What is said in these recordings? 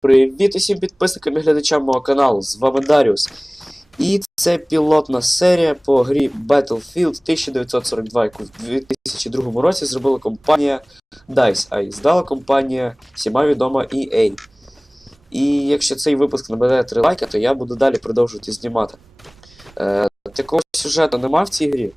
Привіт усім підписникам і глядачам мого каналу, з вами Даріус. І це пілотна серія по грі Battlefield 1942, яку в 2002 році зробила компанія DICE, а і здала компанія всіма відома EA. І якщо цей випуск набере 3 лайки, то я буду далі продовжувати знімати. Е, такого сюжету нема в цій грі.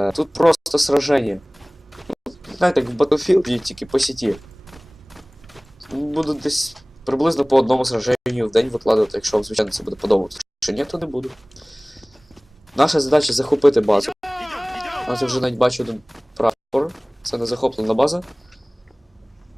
Е, тут просто сраження. Ну, Знаєте, як в Battlefield тільки по сіті. Буду десь приблизно по одному сраженню в день викладати, якщо вам, звичайно, це буде подобатися. Якщо ні, то не буду. Наша задача захопити базу. У нас вже навіть бачу один прапор. Це не захоплена база.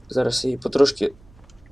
Зараз її потрошки.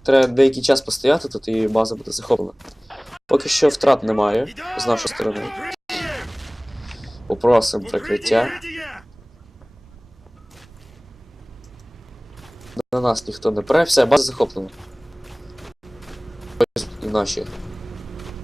Треба деякий час постояти, тут і база буде захоплена. Поки що втрат немає з нашої сторони. Попросимо прикриття. На нас ніхто не пре, все, база захоплена. Наші.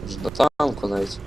Вже на танку навіть.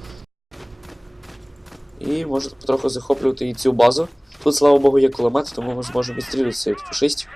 І можна потроху захоплювати і цю базу. Тут, слава Богу, є кулемет, тому ми зможемо відстрілитися від фашистів.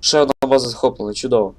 Ще одна база захоплена, чудово.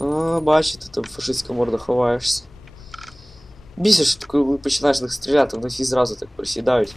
А, бачите, там фашистська морда ховаєшся. Бісиш, коли починаєш них стріляти, вони всі зразу так присідають.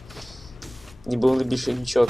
Ніби вони більше нічого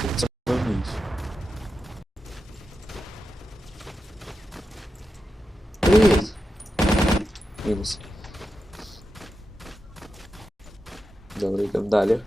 Мінус. Добре, йдемо далі.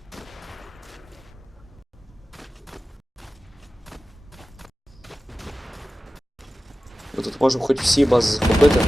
Ми тут можемо хоч всі бази захопити.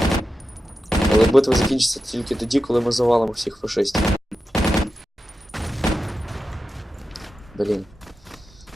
Але битва закінчиться тільки тоді, коли ми завалимо всіх фашистів. Блін.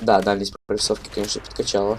Да, дальність прорисовки, конечно, підкачала.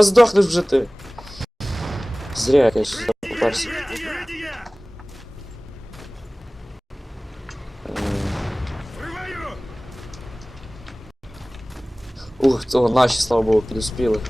Та здохнеш вже ти. Зря я, конечно, поперся. Ух, то наші, слава Богу, підуспіли.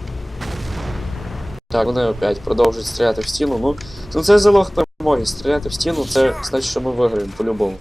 Так, вони опять продовжують стріляти в стіну. Ну, ну це залог перемоги. Стріляти в стіну, це значить, що ми виграємо по-любому.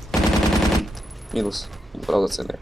Мінус. Правда, це не.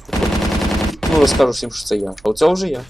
Ну, розкажу всім, що це я. А оце вже я.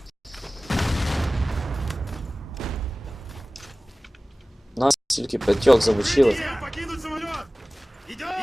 Нас тільки п'ятьох! Идем!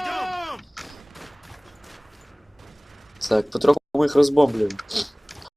Так, потроху ми їх розбомблюємо.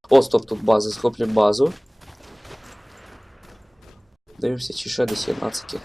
О, стоп, тут база, захоплюємо базу. Дивимося, чи ще десь є нацики.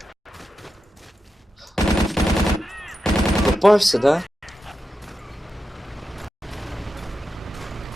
Попався, да?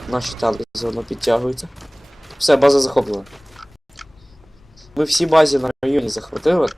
Наші танки заодно підтягуються. Все, база захоплена. Ми всі базі на районі захватили.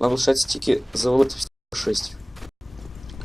Нам лишається тільки завалити всіх фашистів.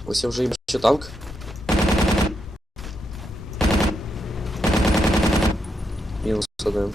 Ось я вже і бачу танк. Мінус один.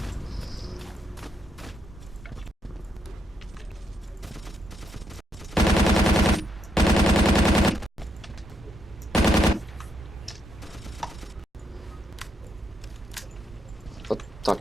От так.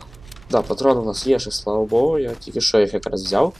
Да, патрони у нас є ще, слава Богу, я тільки що їх якраз взяв.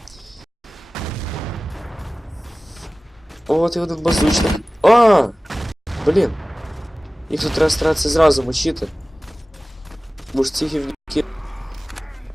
О, от і один базучник. А! Блін! Їх тут треба старатися зразу мочити. Бо ж ці гівнюки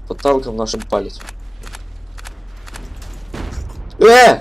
по танкам нашим палять. Е!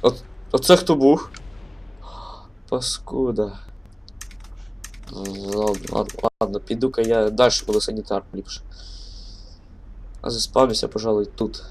От, оце хто був? Паскуда. Ладно, ладно, ладно, піду-ка я далі буду санітар ліпше. А заспавнюся, пожалуй, тут.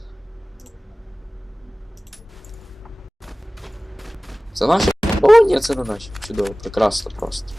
Це наші? О, ні, це не наші. Чудово, прекрасно просто.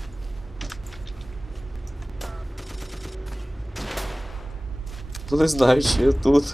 Вони знають, що я тут.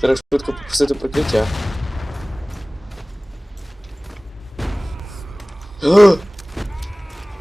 Треба швидко попросити прикриття.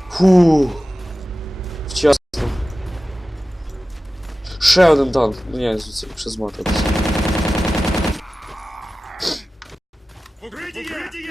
Фу. Вчасно. Ще один танк. Я звідси ліпше змотатися.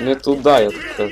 Не туди я так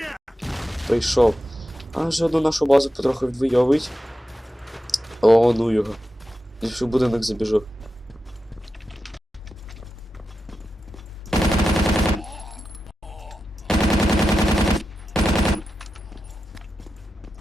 прийшов. А вже одну нашу базу потроху відвойовить. О, ну його. Я Якщо будинок забіжу.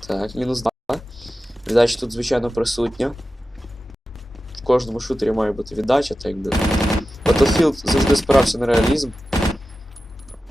Так, мінус 2. Віддача тут, звичайно, присутня. В кожному шутері має бути віддача, так якби. Battlefield завжди спирався на реалізм,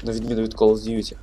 на відміну від Call of Duty.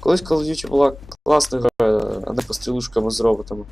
Колись Call of Duty була класна гра, а не пострілушками з роботами.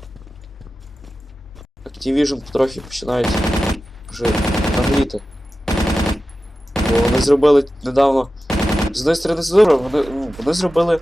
Activision потрохи починають вже нагліти. Бо вони зробили недавно. З однієї сторони, це добре, вони, ну, вони зробили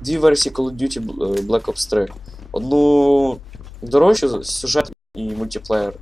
дві версії Call of Duty е, Black Ops 3. Одну дорожчу з сюжетом і мультиплеєр.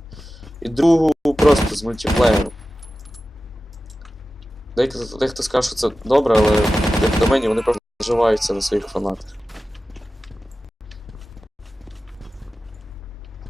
І другу просто з мультиплеєром. Дехто, дехто скаже, що це добре, але як на мені, вони просто наживаються на своїх фанатах.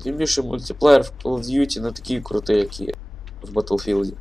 Тим більше мультиплеєр в Call of Duty не такий крутий, як і в Battlefield.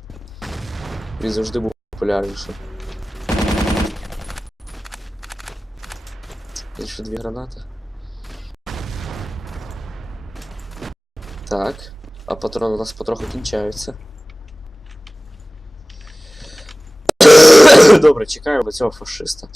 Він завжди був популярніший. Є ще дві гранати. Так. А патрони у нас потроху кінчаються. Добре, чекаємо цього фашиста.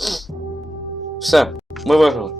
Все, ми виграли.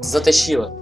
Затащили.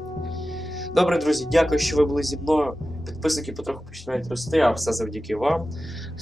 Добре, друзі, дякую, що ви були зі мною. Підписники потроху починають рости, а все завдяки вам.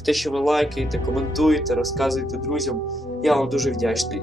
Те, що ви лайкаєте, коментуєте, розказуєте друзям. Я вам дуже вдячний.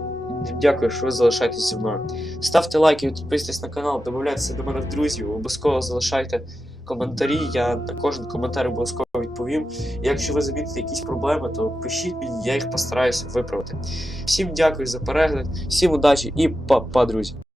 Дякую, що ви залишаєтесь зі мною. Ставте лайки, підписуйтесь на канал, додавайтеся до мене в друзі, обов'язково залишайте коментарі. Я на кожен коментар обов'язково відповім. Якщо ви замітите якісь проблеми, то пишіть мені, я їх постараюся виправити. Всім дякую за перегляд, всім удачі і па-па, друзі!